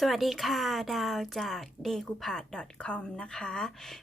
สวัสดีค่ะ ดาวจาก d e c o u p a t com นะคะ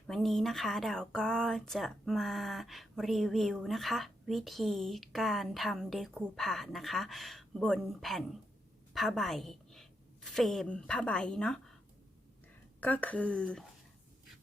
วันนี้นะคะดาวก็จะมารีวิวนะคะ วิธีการทำเดคูพาดนะคะ บนแผ่นผ้าใบ เฟรมผ้าใบเนาะก็คือ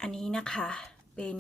อันนี้นะคะเป็น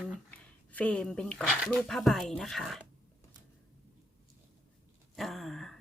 เฟรมเป็นกรอบรูปผ้าใบนะคะ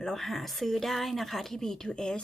เราหาซื้อได้นะคะที่ B2S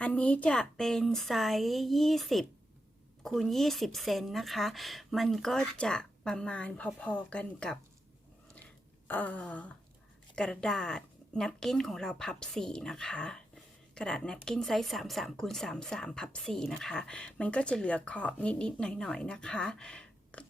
อันนี้จะเป็นไซส์20คูณ20 เซนนะคะ มันก็จะประมาณพอๆกันกับกระดาษแนปกินของเราพับสีนะคะ กระดาษแนปกินไซส์33คูณ33 พับสีนะคะ มันก็จะเหลือขอบนิด ๆ หน่อย ๆ นะคะ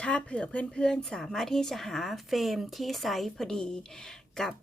ถ้าเผื่อเพื่อน ๆ สามารถที่จะหาเฟรมที่ไซส์พอดีกับ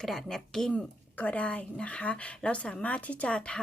กระดาษแนปกิน ก็ได้นะคะ เราสามารถที่จะท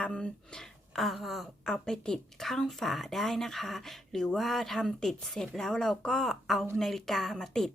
ำเอ่อเอาไปติดข้างฝาได้นะคะ หรือว่าทำติดเสร็จแล้วเราก็เอานาฬิกามาติด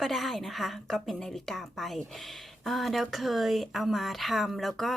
ก็ได้นะคะ ก็เป็นนาฬิกาไปเเราเคยเอามาทำแล้วก็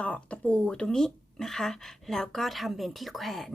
ตอกตะปูตรงนี้นะคะ แล้วก็ทำเป็นที่แขวน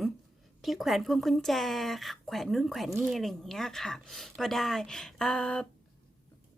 ที่แขวนพวงกุญแจ แขวนนู่นแขวนนี่อะไรอย่างเงี้ยค่ะ ก็ได้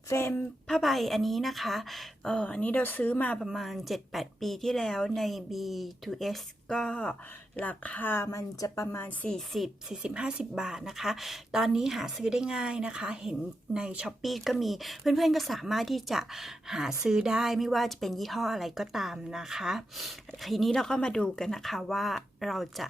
เฟรมผ้าใบอันนี้นะคะเอออันนี้เราซื้อมาประมาณ 7-8 ปีที่แล้วใน B2S ก็ราคามันจะประมาณ 40 40 50 บาทนะคะ ตอนนี้หาซื้อได้ง่ายนะคะ เห็นใน s h อ p e e ก็มี เพื่อนๆก็สามารถที่จะหาซื้อได้ไม่ว่าจะเป็นยี่ห้ออะไรก็ตามนะคะ ทีนี้เราก็มาดูกันนะคะว่าเราจะ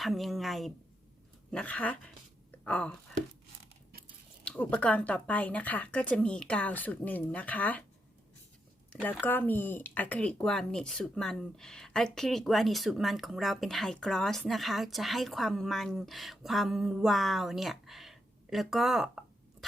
ทำยังไงนะคะอ๋อ อุปกรณ์ต่อไปนะคะ ก็จะมีกาวสูตรหนึ่งนะคะ แล้วก็มีอะคริลิกวานิชสูตรมันอะคริลิกวานิชสูตรมันของเราเป็นไฮกลอสนะคะ จะให้ความมันความวาวเนี่ย แล้วก็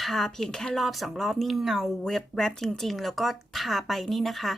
ทาเพียงแค่รอบสองรอบนี่เงาเว็บแวบจริง ๆ แล้วก็ทาไปนี่นะคะ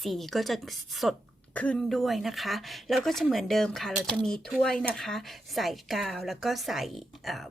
สีก็จะสด ขึ้นด้วยนะคะ แล้วก็จะเหมือนเดิมค่ะ เราจะมีถ้วยนะคะ ใส่กาวแล้วก็ใส่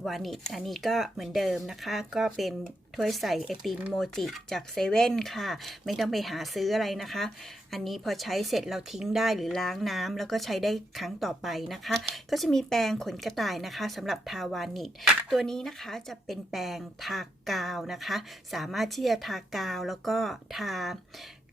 วานิชอันนี้ก็เหมือนเดิมนะคะ ก็เป็นถ้วยใส่ไอติมโมจิจากเซเว่นค่ะ ไม่ต้องไปหาซื้ออะไรนะคะ อันนี้พอใช้เสร็จเราทิ้งได้หรือล้างน้ำแล้วก็ใช้ได้ครั้งต่อไปนะคะ ก็จะมีแปรงขนกระต่ายนะคะสำหรับทาวานิชตัวนี้นะคะจะเป็นแปรงทากาวนะคะ สามารถที่จะทากาวแล้วก็ทา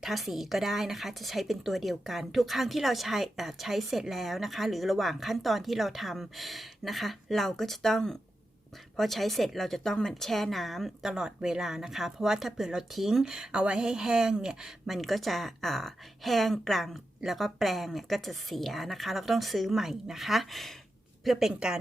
ทาสีก็ได้นะคะ จะใช้เป็นตัวเดียวกัน ทุกครั้งที่เราใช้ใช้เสร็จแล้วนะคะ หรือระหว่างขั้นตอนที่เราทำนะคะ เราก็จะต้องพอใช้เสร็จเราจะต้องมันแช่น้ำตลอดเวลานะคะ เพราะว่าถ้าเผื่อเราทิ้งเอาไว้ให้แห้งเนี่ย มันก็จะแห้งกลางแล้วก็แปรงเนี่ยก็จะเสียนะคะ เราต้องซื้อใหม่นะคะ พื่อเป็นการ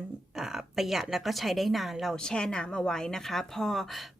ประหยัดแล้วก็ใช้ได้นานเราแช่น้ำเอาไว้นะคะ พอ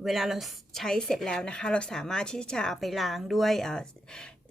เวลาเราใช้เสร็จแล้วนะคะ เราสามารถที่จะเอาไปล้างด้วย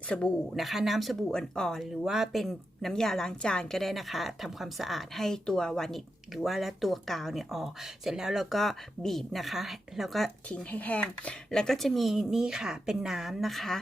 สบู่นะคะ น้ำสบู่อ่อนๆหรือว่าเป็นน้ำยาล้างจานก็ได้นะคะทำความสะอาดให้ตัววานิชหรือว่าและตัวกาวเนี่ยออก เสร็จแล้วเราก็บีบนะคะ แล้วก็ทิ้งให้แห้ง แล้วก็จะมีนี่ค่ะเป็นน้ำนะคะ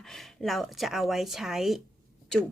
เราจะเอาไว้ใช้จุ่ม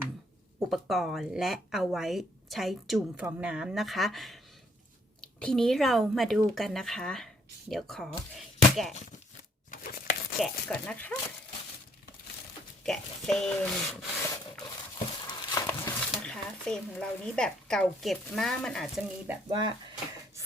อุปกรณ์และเอาไว้ ใช้จุ่มฟองน้ำนะคะ ทีนี้เรามาดูกันนะคะ เดี๋ยวขอแกะ แกะก่อนนะคะ แกะเฟรมนะคะเฟรมของเรานี้แบบเก่าเก็บมากมันอาจจะมีแบบว่า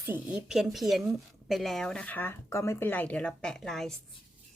สีเพี้ยนเพี้ยนไปแล้วนะคะ ก็ไม่เป็นไรเดี๋ยวเราแปะลาย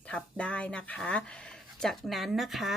ทับได้นะคะ จากนั้นนะคะ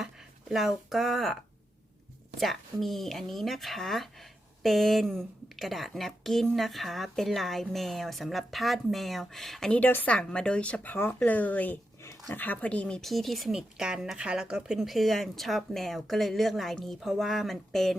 เราก็จะมีอันนี้นะคะ เป็นกระดาษแนปกินนะคะ เป็นลายแมวสำหรับทาสแมว อันนี้เราสั่งมาโดยเฉพาะเลยนะคะ พอดีมีพี่ที่สนิทกันนะคะ แล้วก็เพื่อนๆชอบแมวก็เลยเลือกลายนี้ เพราะว่ามันเป็น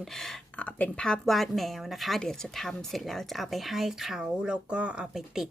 เป็นภาพวาดแมวนะคะ เดี๋ยวจะทำเสร็จแล้วจะเอาไปให้เขาแล้วก็เอาไปติด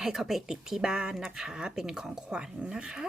ให้เขาไปติดที่บ้านนะคะ เป็นของขวัญนนะคะ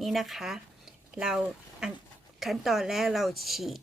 นี่นะคะ เราขั้นตอนแรกเราฉีก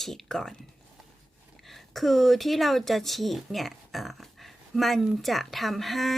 ฉีกก่อน คือที่เราจะฉีกเนี่ยมันจะทำให้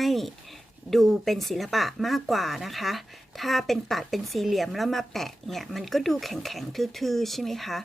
ดูเป็นศิลปะมากกว่านะคะ ถ้าเป็นตัดเป็นสี่เหลี่ยมแล้วมาแปะเนี่ยมันก็ดูแข็งๆทื่อๆใช่ไหมคะ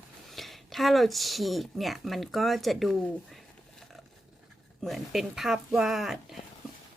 ถ้าเราฉีกเนี่ยมันก็จะดูเหมือนเป็นภาพวาด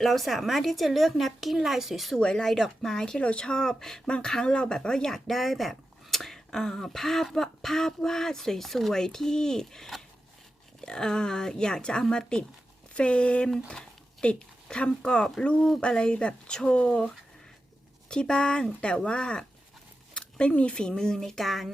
เราสามารถที่จะเลือกนับกิ้นลายสวยๆ ลายดอกไม้ที่เราชอบ บางครั้งเราแบบว่าอยากได้แบบภาพภาพวาดสวยๆ ที่ ออยากจะเอามาติดเฟรม ติดทำกรอบรูปอะไรแบบโชว์ที่บ้านแต่ว่าไม่มีฝีมือในการ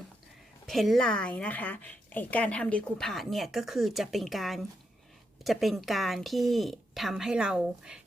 เพ้นลายนะคะไอการทำดีคูพาดเนี่ยก็คือจะเป็นการจะเป็นการที่ทำให้เรา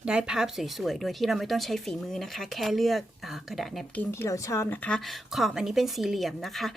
ได้ภาพสวยๆ โดยที่เราไม่ต้องใช้ฝีมือนะคะ แค่เลือกอกระดาษแนปกินที่เราชอบนะคะ ขอบอันนี้เป็นสี่เหลี่ยมนะคะ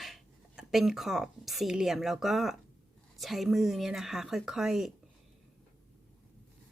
เป็นขอบสี่เหลี่ยมแล้วก็ ใช้มือเนี่ยนะคะ ค่อย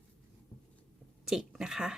ๆ จิกนะคะ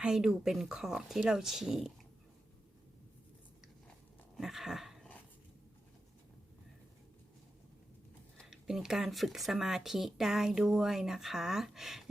ให้ดูเป็นขอบที่เราฉีกนะคะ เป็นการฝึกสมาธิได้ด้วยนะคะ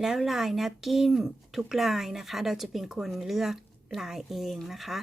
แล้วลายนับกินทุกลายนะคะ เราจะเป็นคนเลือกลายเองนะคะ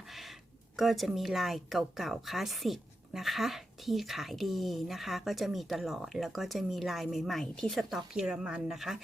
ก็จะมีลายเก่าๆคลาสสิก นะคะที่ขายดีนะคะก็จะมีตลอดแล้วก็จะมีลายใหม่ๆ ที่สต็อกเยอรมันนะคะ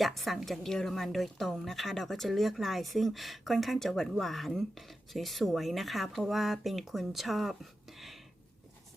จะสั่งจากเยอรมันโดยตรงนะคะ เราก็จะเลือกลายซึ่งค่อนข้างจะหวานๆสวยๆนะคะ เพราะว่าเป็นคนชอบ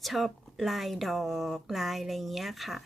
ชอบลายดอกลายอะไรเงี้ยค่ะ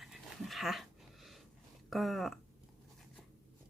นะคะ ก็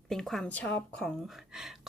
เป็นความชอบของ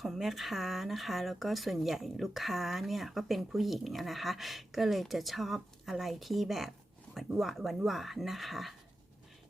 ของแม่ค้านะคะ แล้วก็ส่วนใหญ่ลูกค้าเนี่ยก็เป็นผู้หญิงนะคะ ก็เลยจะชอบ อะไรที่แบบหวานหวานหวานหวานๆนะคะ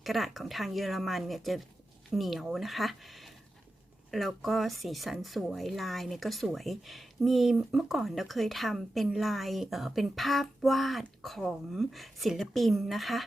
กระดาษของทางเยอรมันเนี่ยจะเหนียวนะคะ แล้วก็สีสันสวยลายเนี่ยก็สวย มีเมื่อก่อนเราเคยทำเป็นลายเออเป็นภาพวาดของศิลปินนะคะ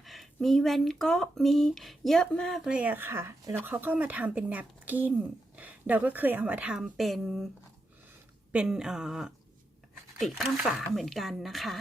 มีแวนโก็มีเยอะมากเลยอะค่ะ แล้วเขาก็มาทำเป็นแนปกิน เราก็เคยเอามาทำเป็นเป็นเอ่อติดข้างฝาเหมือนกันนะคะ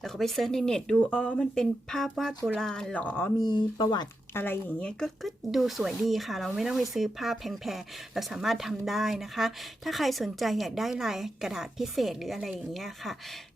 แล้วก็ไปเซิร์ชในเน็ตดูอ๋อมันเป็นภาพวาดโบราณหรอมีประวัติอะไรอย่างเงี้ยก็ก็ดูสวยดีค่ะ เราไม่ต้องไปซื้อภาพแพงๆ เราสามารถทำได้นะคะ ถ้าใครสนใจอยากได้ลายกระดาษพิเศษหรืออะไรอย่างเงี้ยค่ะ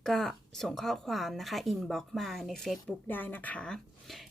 ก็ส่งข้อความนะคะอินบ็อกมาใน Facebook ได้นะคะ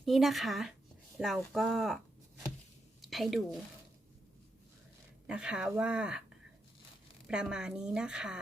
นี่นะคะ เราก็ให้ดูนะคะว่าประมาณนี้นะคะ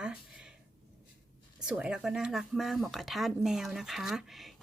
สวยแล้วก็น่ารักมากเหมาะกับทาสแมวนะคะ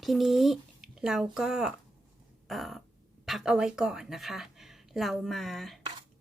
ทีนี้เราก็พักเอาไว้ก่อนนะคะ เรามา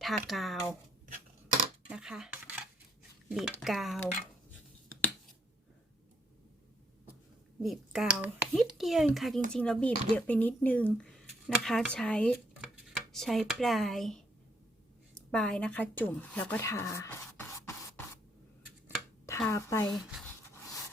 ทากาวนะคะ บีบกาว บีบกาวนิดเดียวค่ะ จริงๆ แล้วบีบเยอะไปนิดนึงนะคะ ใช้ใช้ปลายปลายนะคะ จุ่มแล้วก็ทา ทาไป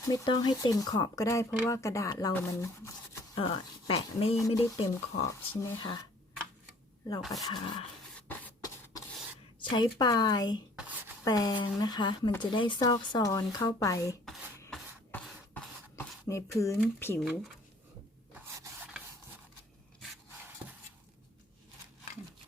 ไม่ต้องให้เต็มขอบก็ได้ เพราะว่ากระดาษเรามันแปะไม่ไม่ได้เต็มขอบใช่ไหมคะ เราก็ทา ใช้ปลายแปรงนะคะ มันจะได้ซอกซอนเข้าไป ในพื้นผิว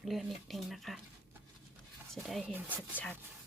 เลื่อนนิดนึงนะคะ จะได้เห็นชัดๆ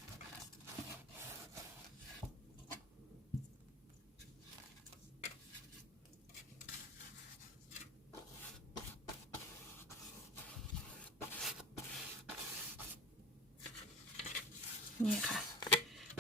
นี่ค่ะ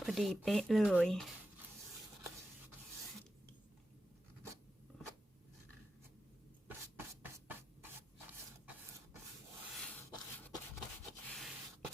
พอดีเป๊ะเลย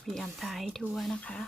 พยายามทาให้ทั่วนะคะ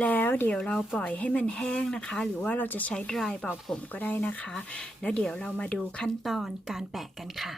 แล้วเดี๋ยวเราปล่อยให้มันแห้งนะคะ หรือว่าเราจะใช้ดรายเป่าผมก็ได้นะคะ แล้วเดี๋ยวเรามาดูขั้นตอนการแปะกันค่ะ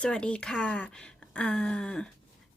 สวัสดีค่ะ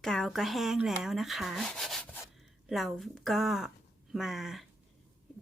กาวก็แห้งแล้วนะคะ เราก็มา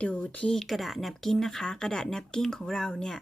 ดูที่กระดาษแนปกินนะคะ กระดาษแนปกินของเราเนี่ย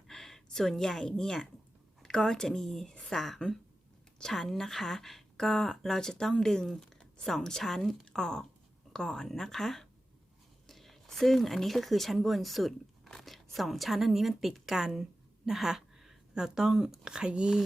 ส่วนใหญ่เนี่ย ก็จะมี 3 ชั้นนะคะ ก็เราจะต้องดึง 2 ชั้นออกก่อนนะคะ ซึ่งอันนี้ก็คือชั้นบนสุด 2 ชั้นอันนี้มันติดกันนะคะ เราต้องขยี้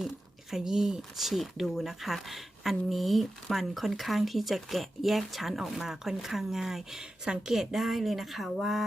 ขยี้ฉีกดูนะคะ อันนี้มันค่อนข้างที่จะแกะแยกชั้นออกมาค่อนข้างง่าย สังเกตได้เลยนะคะว่า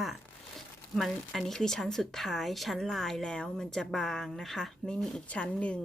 มันอันนี้คือชั้นสุดท้ายชั้นลายแล้วมันจะบางนะคะ ไม่มีอีกชั้นหนึ่ง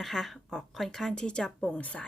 นะคะ ออกค่อนข้างที่จะโปร่งใส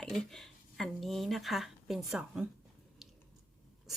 อันนี้นะคะเป็นสอง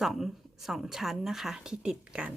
สองสองชั้นนะคะที่ติดกัน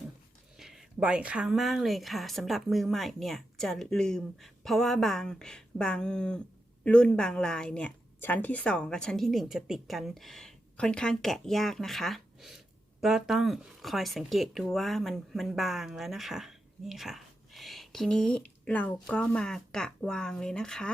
บ่อยครั้งมากเลยค่ะสำหรับมือใหม่เนี่ยจะลืม เพราะว่าบางบางรุ่นบางลายเนี่ย ชั้นที่ 2 กับชั้นที่ 1 จะติดกันค่อนข้างแกะยากนะคะ ก็ต้องคอยสังเกตดูว่ามันมันบางแล้วนะคะ นี่ค่ะ ทีนี้เราก็มากะวางเลยนะคะ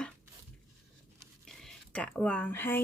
กะวางให้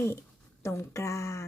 ตรงกลาง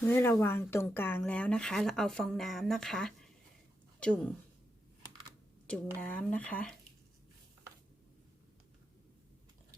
เมื่อเราวางตรงกลางแล้วนะคะ เราเอาฟองน้ำนะคะ จุ่ม จุ่มน้ำนะคะ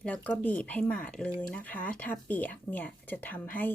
แล้วก็บีบให้หมาดเลยนะคะ ถ้าเปียกเนี่ยจะทำให้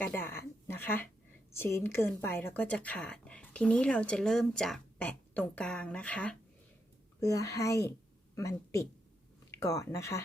กระดาษนะคะ ชื้นเกินไปแล้วก็จะขาด ทีนี้เราจะเริ่มจากแปะตรงกลางนะคะ เพื่อให้มันติดก่อนนะคะ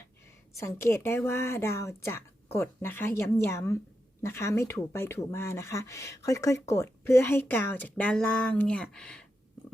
สังเกตได้ว่าดาวจะกดนะคะย้ำๆนะคะไม่ถูไปถูมานะคะ ค่อยๆ กดเพื่อให้กาวจากด้านล่างเนี่ย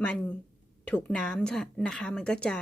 มันถูกน้ำนะคะ มันก็จะ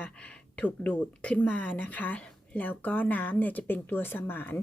ถูกดูดขึ้นมานะคะ แล้วก็น้ำเนี่ยจะเป็นตัวสมาน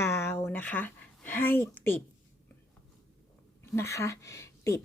กาวนะคะ ให้ติดนะคะ ติด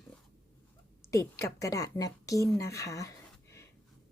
ติดกับกระดาษนับกินนะคะ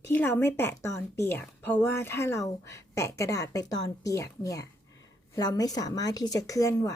ที่เราไม่แปะตอนเปียก เพราะว่าถ้าเราแปะกระดาษไปตอนเปียกเนี่ยเราไม่สามารถที่จะเคลื่อนไหว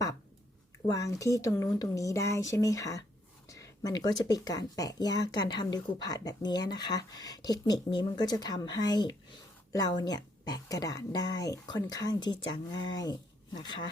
ปรับวางที่ตรงนู้นตรงนี้ได้ใช่ไหมคะ มันก็จะเป็นการแปะยากการทำเดกูพาดแบบนี้นะคะ เทคนิคนี้มันก็จะทำให้เราเนี่ยแปะกระดาษได้ค่อนข้างที่จะง่ายนะคะ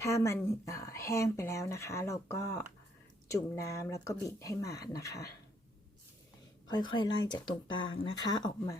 ถ้ามันแห้งไปแล้วนะคะ เราก็จุ่มน้ำแล้วก็บีบให้หมาดนะคะ ค่อยๆไล่จากตรงกลางนะคะออกมา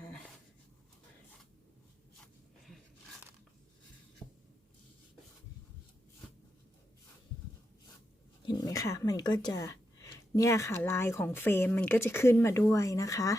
เห็นไหมคะ มันก็จะ เนี่ยค่ะลายของเฟรมมันก็จะขึ้นมาด้วยนะคะ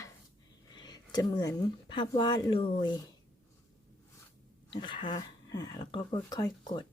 จะเหมือนภาพวาดเลยนะคะอ่าแล้วก็ค่อยๆกด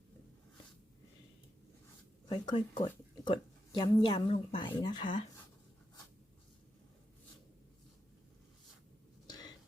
ค่อยๆกดกดย้ำๆลงไปนะคะ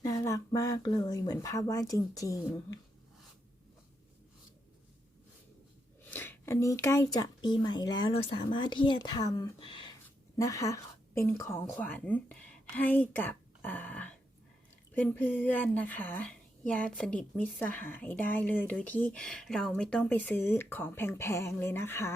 น่ารักมากเลยเหมือนภาพวาดจริง ๆอันนี้ใกล้จะปีใหม่แล้วเราสามารถที่จะทำ นะคะ เป็นของขวัญให้กับเพื่อนๆนะคะ ญาติสนิทมิตรสหายได้เลยโดยที่เราไม่ต้องไปซื้อของแพงๆเลยนะคะ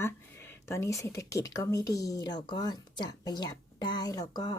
ตอนนี้เศรษฐกิจก็ไม่ดี เราก็จะประหยัดได้เราก็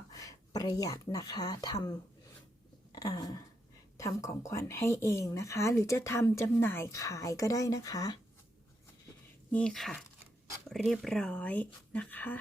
ประหยัดนะคะทำทำของขวัญให้เองนะคะ หรือจะทำจำหน่ายขายก็ได้นะคะ นี่ค่ะ เรียบร้อยนะคะ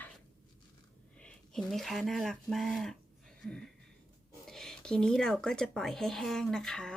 เห็นไหมคะ น่ารักมาก ทีนี้เราก็จะปล่อยให้แห้งนะคะ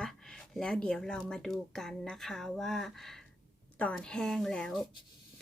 แล้วเดี๋ยวเรามาดูกันนะคะว่า ตอนแห้งแล้ว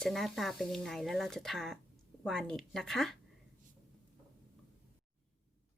จะหน้าตาเป็นยังไงแล้วเราจะทาวานิชนะคะ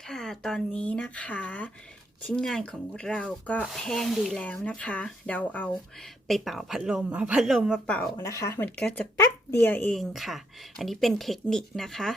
ค่ะตอนนี้นะคะ ชิ้นงานของเราก็แห้งดีแล้วนะคะ เราเอาไปเป่าพัดลมเอาพัดลมมาเป่านะคะ มันก็จะแป๊บเดียวเองค่ะ อันนี้เป็นเทคนิคนะคะ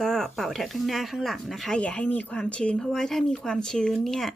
ก็เป่าทั้งข้างหน้าข้างหลังนะคะ อย่าให้มีความชื้น เพราะว่าถ้ามีความชื้นเนี่ย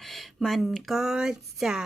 มันก็จะ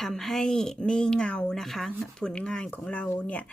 ทำให้ไม่เงานะคะ ผลงานของเราเนี่ย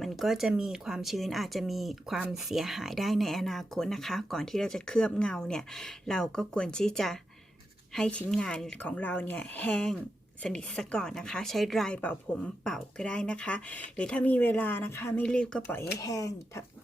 มันก็จะมีความชื้นอาจจะมีความเสียหายได้ในอนาคตนะคะ ก่อนที่เราจะเคลือบเงาเนี่ยเราก็ควรที่จะให้ชิ้นงานของเราเนี่ยแห้งสนิทซะก่อนนะคะ ใช้ดรายเป่าผมเป่าก็ได้นะคะ หรือถ้ามีเวลานะคะไม่รีบก็ปล่อยให้แห้ง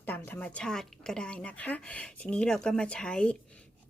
ตามธรรมชาติก็ได้นะคะ ทีนี้เราก็มาใช้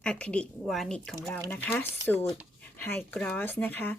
อะคริลิกวานิชของเรานะคะ สูตรไฮกรอสนะคะ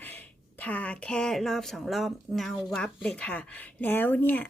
ทาแค่รอบสองรอบเงาวับเลยค่ะ แล้วเนี่ย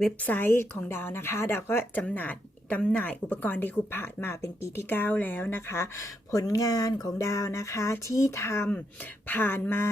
เว็บไซต์ของดาวนะคะ ดาวก็จำหน่ายจำหน่ายอุปกรณ์ดีคูพาดมาเป็นปีที่ 9 แล้วนะคะ ผลงานของดาวนะคะที่ทำผ่านมา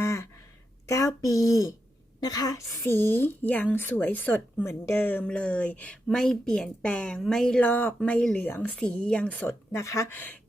9 ปี นะคะ สียังสวยสดเหมือนเดิมเลย ไม่เปลี่ยนแปลงไม่ลอกไม่เหลืองสียังสดนะคะ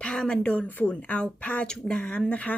ถ้ามันโดนฝุ่นเอาผ้าชุบน้ำนะคะ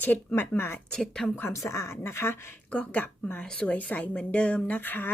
เช็ดหมาดๆเช็ดทำความสะอาดนะคะ ก็กลับมาสวยใสเหมือนเดิมนะคะ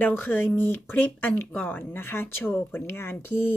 เราเคยมีคลิปอันก่อนนะคะ โชว์ผลงานที่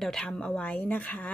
เราทำเอาไว้นะคะ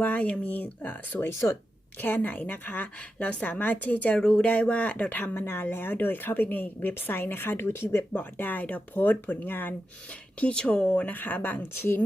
ว่ายังมีสวยสด แค่ไหนนะคะ เราสามารถที่จะรู้ได้ว่าเราทำมานานแล้ว โดยเข้าไปในเว็บไซต์นะคะ ดูที่เว็บบอร์ดได้ เราโพสต์ผลงานที่โชว์นะคะ บางชิ้น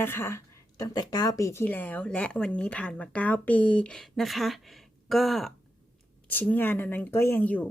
นะคะ ตั้งแต่ 9 ปีที่แล้ว และวันนี้ผ่านมา 9 ปีนะคะ ก็ชิ้นงานนั้นก็ยังอยู่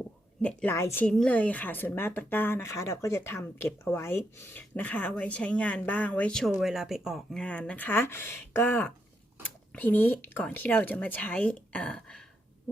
หลายชิ้นเลยค่ะ ส่วนมากตะกร้านะคะ เราก็จะทำเก็บเอาไว้นะคะเอาไว้ใช้งานบ้าง ไว้โชว์เวลาไปออกงานนะคะ ก็ ทีนี้ก่อนที่เราจะมาใช้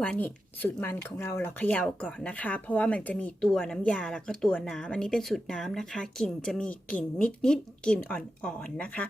วานิชสูตรมันของเราเราเขย่าก่อนนะคะ เพราะว่ามันจะมีตัวน้ำยาแล้วก็ตัวน้ำอันนี้เป็นสูตรน้ำนะคะ กลิ่นจะมีกลิ่นนิดๆกลิ่นอ่อนๆนะคะ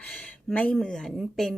ไม่เหมือนเป็น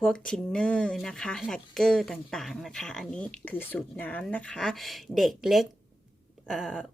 พวกทินเนอร์นะคะแลกเกอร์ต่างๆนะคะ อันนี้คือสูตรน้ำนะคะ เด็กเล็ก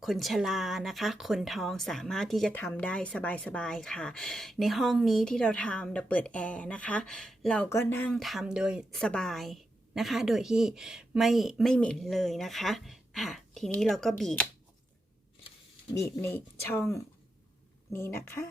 คนชรานะคะ คนท้องสามารถที่จะทำได้สบายๆค่ะ ในห้องนี้ที่เราทำเราเปิดแอร์นะคะ เราก็นั่งทำโดยสบายนะคะ โดยที่ไม่ไม่เหม็นเลยนะคะอะ ทีนี้เราก็บีบ บีบในช่องนี้นะคะ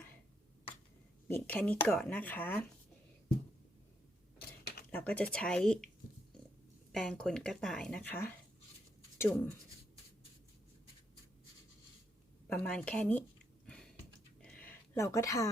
บีบแค่นี้ก่อนนะคะ เราก็จะใช้แปรงขนกระต่ายนะคะ จุ่ม ประมาณแค่นี้ เราก็ทา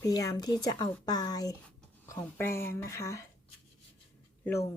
พยายามที่จะเอาปลายของแปรงนะคะ ลง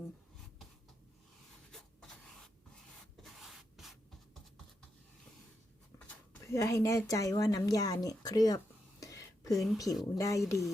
เพื่อให้แน่ใจว่าน้ำยาเนี่ยเคลือบพื้นผิวได้ดี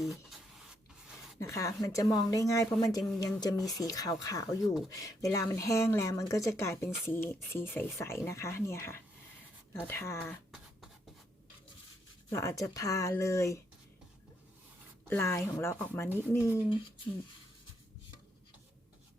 นะคะ มันจะมองได้ง่ายเพราะมันจะยังจะมีสีขาวๆอยู่ เวลามันแห้งแล้วมันก็จะกลายเป็นสีสีใสๆนะคะ เนี่ยค่ะ เราทา เราอาจจะทาเลย ลายของเราออกมานิดนึง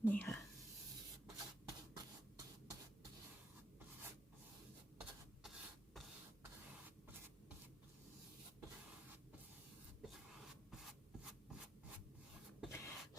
นี่ค่ะ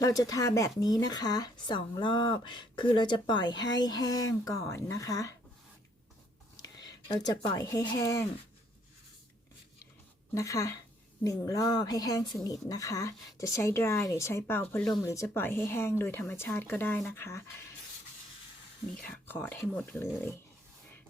เราจะทาแบบนี้นะคะสองรอบ คือเราจะปล่อยให้แห้งก่อนนะคะ เราจะปล่อยให้แห้งนะคะหนึ่งรอบให้แห้งสนิทนะคะ จะใช้ dry หรือใช้เป่าพัดลมหรือจะปล่อยให้แห้งโดยธรรมชาติก็ได้นะคะ นี่ค่ะกอดให้หมดเลย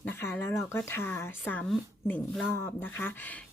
นะคะ แล้วเราก็ทาซ้ำหนึ่งรอบนะคะ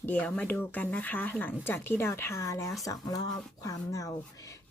เดี๋ยวมาดูกันนะคะ หลังจากที่เราทาแล้วสองรอบความเงา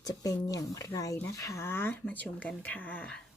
จะเป็นอย่างไรนะคะ มาชมกันค่ะ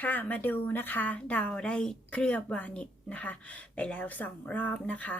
ค่ะมาดูนะคะ ดาวได้เคลือบวานิชนะคะ ไปแล้วสองรอบนะคะ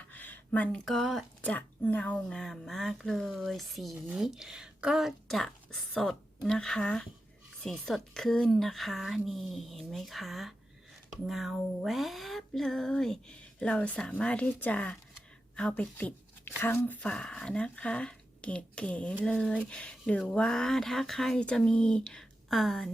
มันก็จะเงางามมากเลย สี ก็จะสดนะคะ สีสดขึ้นนะคะ นี่เห็นไหมคะ เงาแวบเลย เราสามารถที่จะเอาไปติด ข้างฝานะคะ เก๋ๆเลย หรือว่าถ้าใครจะมี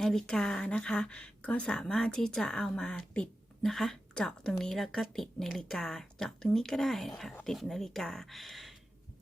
นาฬิกานะคะ ก็สามารถที่จะเอามาติดนะคะ เจาะตรงนี้แล้วก็ติดนาฬิกา เจาะตรงนี้ก็ได้นะคะติดนาฬิกา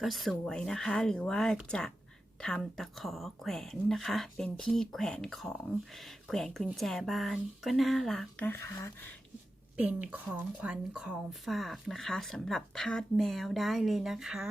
ก็สวยนะคะ หรือว่าจะทำตะขอแขวนนะคะ เป็นที่แขวนของแขวนกุญแจบ้านก็น่ารักนะคะ เป็นของขวัญของฝากนะคะสำหรับทาสแมวได้เลยนะคะ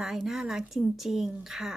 ลายน่ารักจริงๆค่ะ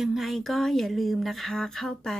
ยังไงก็อย่าลืมนะคะเข้าไป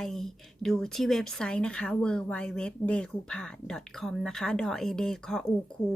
ดูที่เว็บไซต์นะคะ w w w d e c o p a t com นะคะดอเอเดคออูคู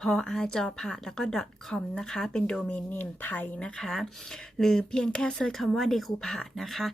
พออาจอผาแล้วก็ .com นะคะ เป็นโดเมนเนมไทยนะคะ หรือเพียงแค่เซิร์ชคำว่าเดคูพาดนะคะ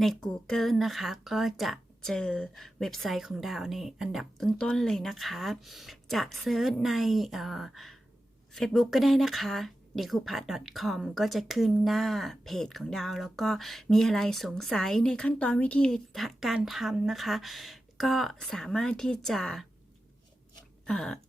ใน Google นะคะก็จะ เจอเว็บไซต์ของดาวในอันดับต้นๆเลยนะคะ จะเซิร์ชในเอ่อ Facebook ก็ได้นะคะ d e c o p a t com ก็จะขึ้นหน้าเพจของดาว แล้วก็มีอะไรสงสัยในขั้นตอนวิธีการทำนะคะ ก็สามารถที่จะ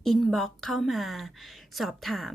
อินบ็อกเข้ามาสอบถาม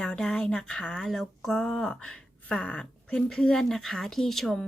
ดาวได้นะคะ แล้วก็ฝากเพื่อนๆนะคะที่ชม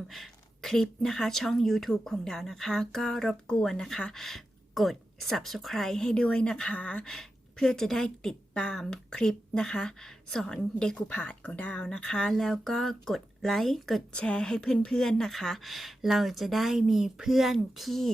คลิปนะคะ ช่อง YouTube ของดาวนะคะ ก็รบกวนนะคะ กด subscribe ให้ด้วยนะคะ เพื่อจะได้ติดตามคลิปนะคะ สอนเดคูพาดของดาวนะคะ แล้วก็กดไลค์กดแชร์ให้เพื่อนๆนะคะ เราจะได้มีเพื่อนที่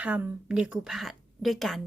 ทำเดคูพาดด้วยกัน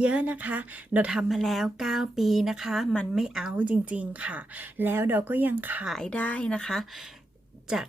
เยอะๆนะคะ เราทำมาแล้ว 9 ปีนะคะ มันไม่เอาจริงๆค่ะ แล้วเราก็ยังขายได้นะคะ จาก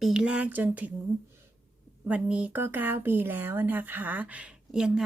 ปีแรกจนถึงวันนี้ก็ 9 ปีแล้วนะคะ ยังไง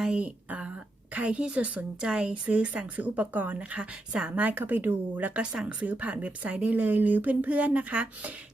ใครที่จะสนใจซื้อสั่งซื้ออุปกรณ์นะคะ สามารถเข้าไปดูแล้วก็สั่งซื้อผ่านเว็บไซต์ได้เลย หรือเพื่อนๆนะคะ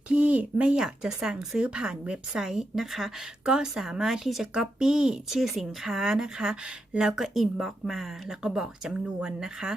ที่ไม่อยากจะสั่งซื้อผ่านเว็บไซต์นะคะ ก็สามารถที่จะ Copy ชื่อสินค้านะคะ แล้วก็ Inbox มาแล้วก็บอกจำนวนนะคะ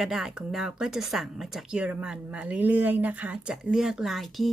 กระดาษของดาวก็จะสั่งมาจากเยอรมันมาเรื่อยๆนะคะ จะเลือกลายที่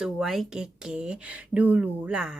สวยๆ เก๋ๆ ดูหรูหรา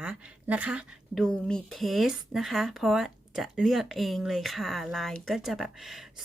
นะคะ ดูมีเทสนะคะ เพราะจะเลือกเองเลยค่ะ ลายก็จะแบบ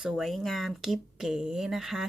สวยงามกิ๊บเก๋นะคะ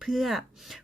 เพื่อ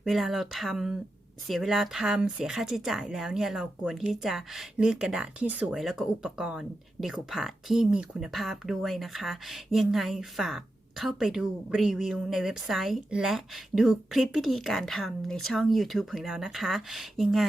เวลาเราทำเสียเวลาทำเสียค่าใช้จ่ายแล้วเนี่ย เราควรที่จะเลือกกระดาษที่สวยแล้วก็อุปกรณ์เดคูพาร์ที่มีคุณภาพด้วยนะคะ ยังไงฝาก เข้าไปดูรีวิวในเว็บไซต์ และดูคลิปวิธีการทำในช่อง YouTube ของเรานะคะ ยังไง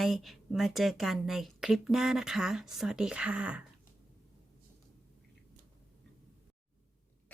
มาเจอกันในคลิปหน้านะคะ สวัสดีค่ะ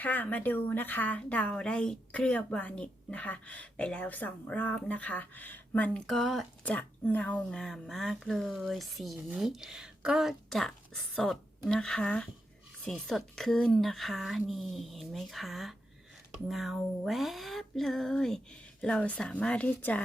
ค่ะมาดูนะคะ ดาวได้เคลือบวานิชนะคะ ไปแล้วสองรอบนะคะ มันก็จะเงางามมากเลย สี ก็จะสดนะคะสีสดขึ้นนะคะ นี่เห็นไหมคะ เงาแวบเลย เราสามารถที่จะ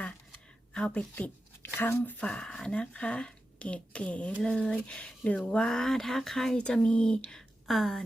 เอาไปติดข้างฝานะคะ เก๋ๆเลย หรือว่าถ้าใครจะมี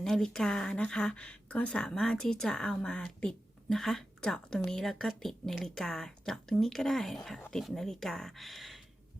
นาฬิกานะคะ ก็สามารถที่จะเอามาติดนะคะ เจาะตรงนี้แล้วก็ติดนาฬิกา เจาะตรงนี้ก็ได้ะค่ะติดนาฬิกา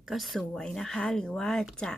ก็สวยนะคะ หรือว่าจะ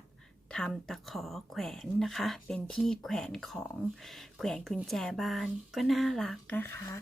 ทำตะขอแขวนนะคะ เป็นที่แขวนของแขวนกุญแจบ้านก็น่ารักนะคะ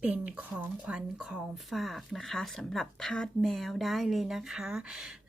เป็นของขวัญของฝากนะคะสำหรับทาสแมวได้เลยนะคะ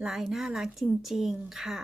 ลายน่ารักจริง ๆ ค่ะ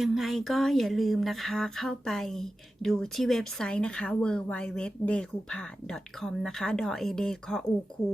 ยังไงก็อย่าลืมนะคะเข้าไปดูที่เว็บไซต์นะคะ w w w d e c o u p a t com นะคะดอเอเดคออูคู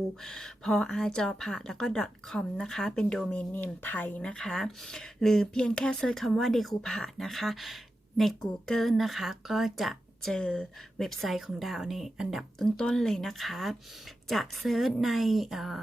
พออาจอผาแล้วก็ .com นะคะ เป็นโดเมนเนมไทยนะคะ หรือเพียงแค่เซิร์ชคำว่า d e c u p a นะคะ ใน Google นะคะก็จะเจอเว็บไซต์ของดาวในอันดับต้น ๆ เลยนะคะ จะเซิร์ชในเอ่อ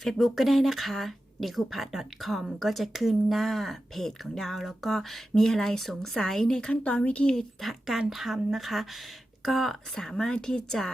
Facebook ก็ได้นะคะ d e c o p a t com ก็จะขึ้นหน้าเพจของดาว แล้วก็มีอะไรสงสัยในขั้นตอนวิธีการทำนะคะ ก็สามารถที่จะ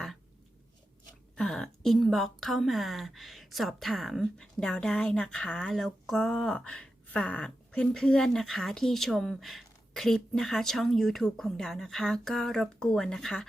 อินบ็อกเข้ามาสอบถามดาวได้นะคะ แล้วก็ฝากเพื่อนๆนะคะที่ชมคลิปนะคะช่อง YouTube ของดาวนะคะ ก็รบกวนนะคะ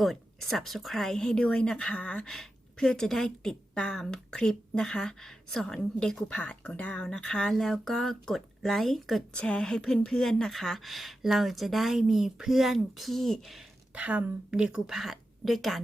กด subscribe ให้ด้วยนะคะ พื่อจะได้ติดตามคลิปนะคะ สอนเดคูพาดของดาวนะคะ แล้วก็กดไลค์กดแชร์ให้เพื่อนๆนะคะ เราจะได้มีเพื่อนที่ทำเดคูพาดด้วยกัน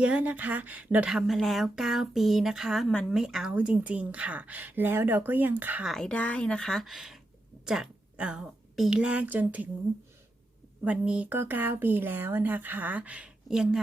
เยอะๆนะคะ เราทำมาแล้ว 9 ปีนะคะ มันไม่เอาจริงๆค่ะ แล้วเราก็ยังขายได้นะคะ จากปีแรกจนถึงวันนี้ก็ 9 ปีแล้วนะคะ ยังไง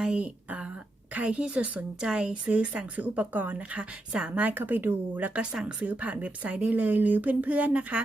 ใครที่จะสนใจซื้อสั่งซื้ออุปกรณ์นะคะ สามารถเข้าไปดูแล้วก็สั่งซื้อผ่านเว็บไซต์ได้เลย หรือเพื่อนๆนะคะ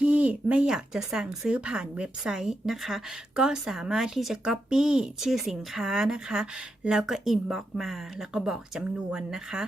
ที่ไม่อยากจะสั่งซื้อผ่านเว็บไซต์นะคะ ก็สามารถที่จะ Copy ชื่อสินค้านะคะ แล้วก็ Inbox มา แล้วก็บอกจำนวนนะคะ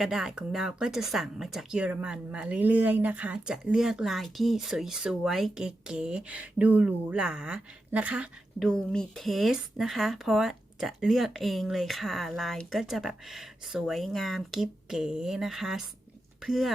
กระดาษของดาวก็จะสั่งมาจากเยอรมันมาเรื่อยๆนะคะ จะเลือกลายที่สวยๆเก๋ๆดูหรูหรานะคะ ดูมีเทสนะคะ เพราะ จะเลือกเองเลยค่ะ ลายก็จะแบบสวยงามกิ๊บเก๋นะคะ เพื่อ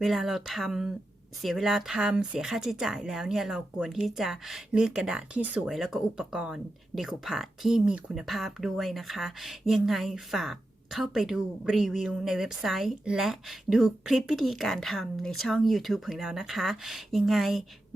เวลาเราทำเสียเวลาทำเสียค่าใช้จ่ายแล้วเนี่ย เราควรที่จะเลือกกระดาษที่สวยแล้วก็อุปกรณ์เดคูพาที่มีคุณภาพด้วยนะคะ ยังไงฝากเข้าไปดูรีวิวในเว็บไซต์ และดูคลิปวิธีการทำในช่อง YouTube ของเรานะคะ ยังไง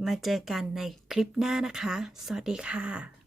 มาเจอกันในคลิปหน้านะคะ สวัสดีค่ะ